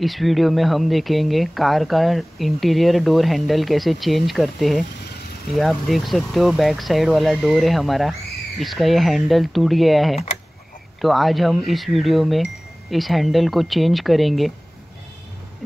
इस वीडियो में हम देखेंगे कार का इंटीरियर डोर हैंडल कैसे चेंज करते हैं। ये आप देख सकते हो बैक साइड वाला डोर है हमारा। इसका ये हैंडल टूट गया है। तो आज हम इस वीडियो में इस हैंडल को चेंज करेंगे।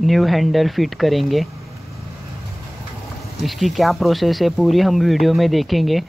न्यू हैंडल फिट करेंगे। इसकी क्या प्रोसेस है पूरी हम वीडियो में देखेंगे।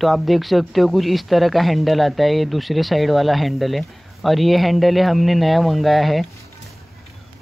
तो आप देख सकते हो कुछ इस तरह का हैंडल आता है। ये दूसरे साइड वाला हैंडल है। और ये हैंडल है हमने नया मंगाया है।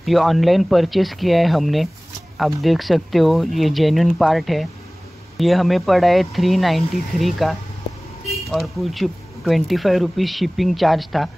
ये ऑनलाइन परचेस किया है हमने। आप देख सकते हो, ये जेन्यून पार्ट है। ये हमें पड़ा है थ्री नाइन्टी थ्री का। और कुछ twenty five rupees shipping charge था।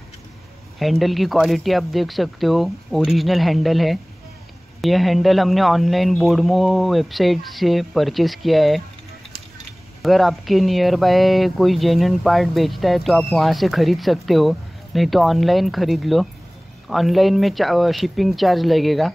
हैंडल की क्वालिटी आप देख सकते हो ओरिजिनल हैंडल है। ये हैंडल हमने ऑनलाइन बोडमो वेबसाइट से परचेस किया है। अगर आपके नियर बाय कोई जेन्यून पार्ट बेचता है तो आप वहाँ से ख़रीद सकते हो। नहीं तो ऑनलाइन ख़रीद लो। ऑनलाइन में चा, शिपिंग चार्ज लगेगा।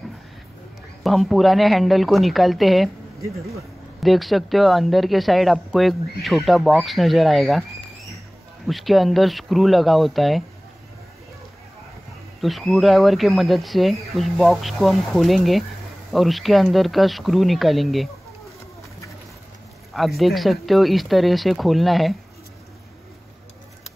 तो हम पुराने हैंडल को निकालते हैं। देख सकते हो अंदर के साइड आपको एक छोटा बॉक्स नज़र आएगा। उसके अंदर स्क्रू लगा होता है। तो स्क्रू ड्राइवर के मदद से उस बॉक्स को हम खोलेंगे और उसके अंदर का स्क्रू निकालेंगे। आप देख सकते हो इस तरह से खोलना है।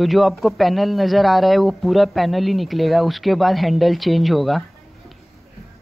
तो जो आपको पैनल नज़र आ रहा है वो पूरा पैनल ही निकलेगा। उसके बाद हैंडल चेंज होगा।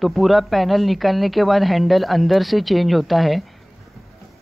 तो पूरा पैनल निकालने के बाद हैंडल अंदर से चेंज होता है।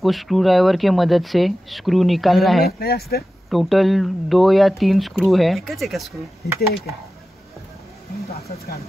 कुछ स्क्रू ड्राइवर की मदद से स्क्रू निकालना है। टोटल दो या तीन स्क्रू है।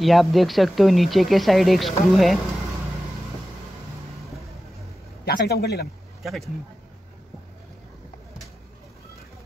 ये आप देख सकते हो नीचे के साइड एक स्क्रू है।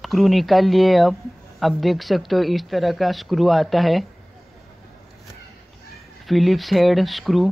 स्क्रू निकाल लिए अब। अब देख सकते हो इस तरह का स्क्रू आता है। फिलिप्स हेड स्क्रू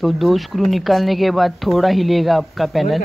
तो दो स्क्रू निकालने के बाद थोड़ा हिलेगा आपका पैनल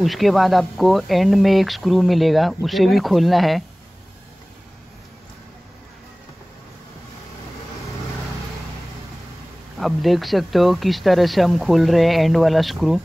उसके बाद आपको एंड में एक स्क्रू मिलेगा उसे भी खोलना है। अब देख सकते हो किस तरह से हम खोल रहे हैं एंड वाला स्क्रू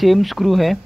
सेम स्क्रू है।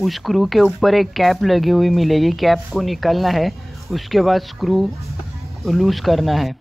उस स्क्रू के ऊपर एक कैप लगी हुई मिलेगी। कैप को निकालना है। उसके बाद स्क्रू लूज करना है।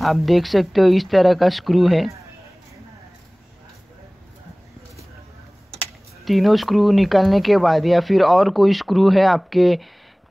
आप देख सकते हो इस तरह का स्क्रू है। तीनों स्क्रू निकालने के बाद या फिर और कोई स्क्रू है आपके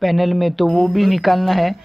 पैनल में तो वो भी निकालना है।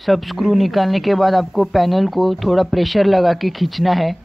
सब स्क्रू निकालने के बाद आपको पैनल को थोड़ा प्रेशर लगा के खींचना है।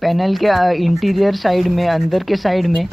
पैनल के इंटीरियर साइड में, अंदर के साइड में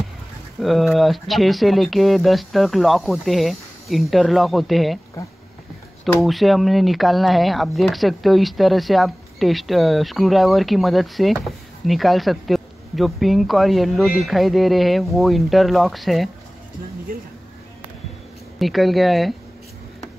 छः से लेके दस तक लॉक होते हैं इंटरलॉक होते हैं। तो उसे हमने निकालना है। आप देख सकते हो इस तरह से आप टेस्ट स्क्रू ड्राइवर की मदद से निकाल सकते हो। जो पिंक और येलो दिखाई दे रहे हैं वो इंटरलॉक्स है। निकल गया है।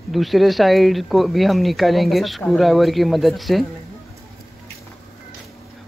दूसरे साइड को भी हम निकालेंगे स्क्रू ड्राइवर की मदद से।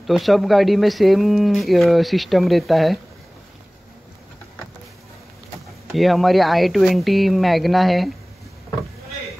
तो सब गाड़ी में सेम सिस्टम रहता है। ये हमारी आई ट्वेंटी मैगना है।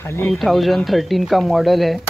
2013 का मॉडल है।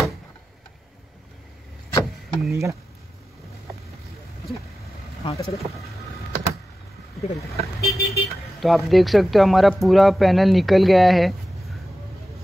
तो आप देख सकते हो हमारा पूरा पैनल निकल गया है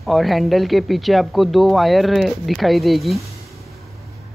और हैंडल के पीछे आपको दो वायर दिखाई देगी।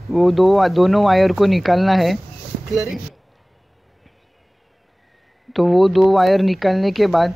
वो दो दोनों वायर को निकालना है। तो वो दो वायर निकालने के बाद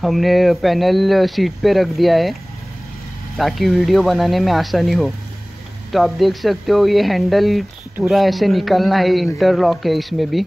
हमने पैनल सीट पे रख दिया है ताकि वीडियो बनाने में आसानी हो। तो आप देख सकते हो, ये हैंडल पूरा ऐसे निकालना है इंटरलॉक है इसमें भी।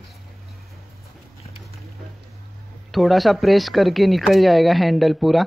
थोड़ा सा प्रेस करके निकल जाएगा हैंडल पूरा।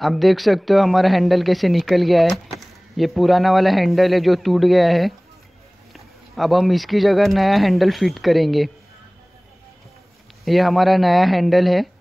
आप देख सकते हो हमारा हैंडल कैसे निकल गया है। ये पुराना वाला हैंडल है जो टूट गया है। अब हम इसकी जगह नया हैंडल फिट करेंगे। ये हमारा नया हैंडल है।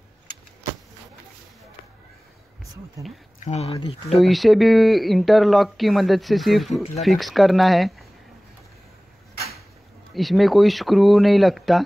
तो इसे भी इंटरलॉक की मदद से सिर्फ़ फिक्स करना है। इसमें कोई स्क्रू नहीं लगता।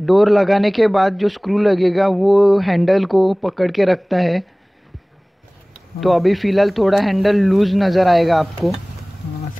डोर लगाने के बाद जो स्क्रू लगेगा वो हैंडल को पकड़ के रखता है। हाँ। तो अभी फ़िलहाल थोड़ा हैंडल लूज़ नज़र आएगा आपको। हाँ,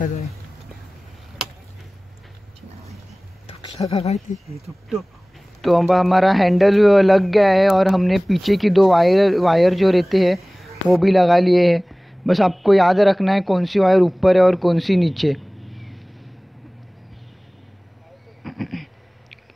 ते हे तो अब हमारा हैंडल लग गया है और हमने पीछे की दो वायर वायर जो रहते हैं वो भी लगा लिए हैं। बस आपको याद रखना है कौन सी वायर ऊपर है और कौन सी नीचे।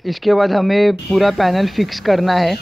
इसके बाद हमें पूरा पैनल फिक्स करना है।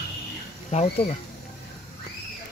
का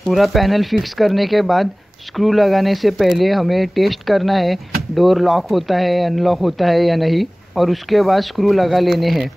पूरा पैनल फिक्स करने के बाद स्क्रू लगाने से पहले हमें टेस्ट करना है डोर लॉक होता है अनलॉक होता है या नहीं और उसके बाद स्क्रू लगा लेने हैं।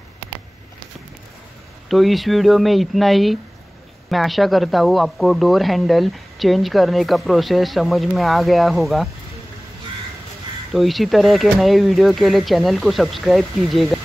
तो इस वीडियो में इतना ही। मैं आशा करता हूँ आपको डोर हैंडल चेंज करने का प्रोसेस समझ में आ गया होगा। तो इसी तरह के नए वीडियो के लिए चैनल को सब्सक्राइब कीजिएगा।